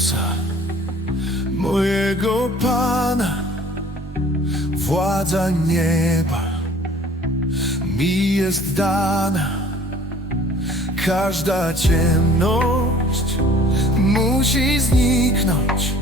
Jezusa, mojego Pana, władza nieba mi jest dana. Każda ciemność musi zniknąć,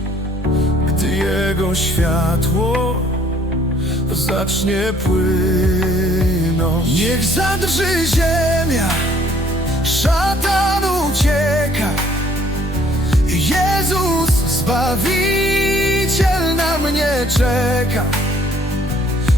gdy Jego światło zacznie płynąć. Niech zadrży ziemia, szatanu Zbawiciel na mnie czeka.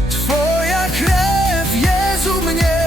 Twoja krew, Jezu, mnie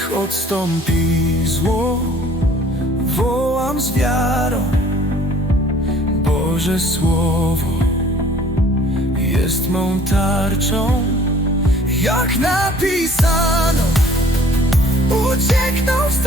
Niech odstąpi zło, wołam z wiarą. Boże Słowo jest mą tarczą, jak napisano. Uciekną w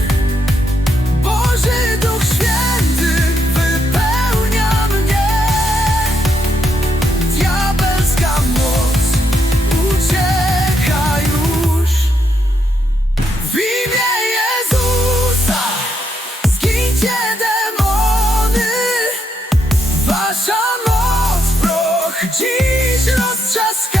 Wasza moc proch dziś roztrzaskana.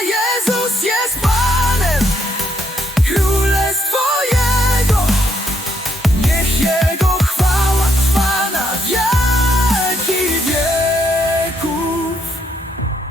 Jezus jest Panem, Królestwo Jego. Niech Jego chwała trwa na wieki wieków.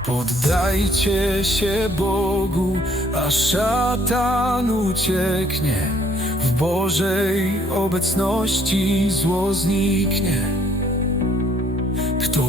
Poddajcie się Bogu, a szatan ucieknie. W Bożej obecności zło zniknie.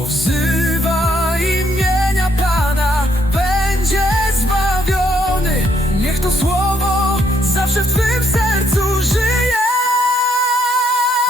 Wzywa imienia Pana, będzie zbawiony. Niech to słowo zawsze w Twym sercu żyje.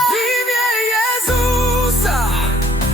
W imię Jezusa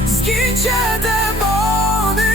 zgincie demony.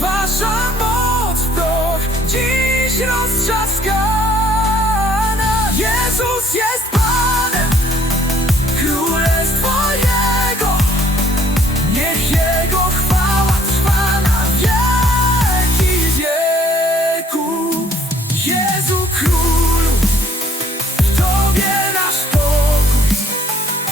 Wasza moc w dziś roztrzaskana.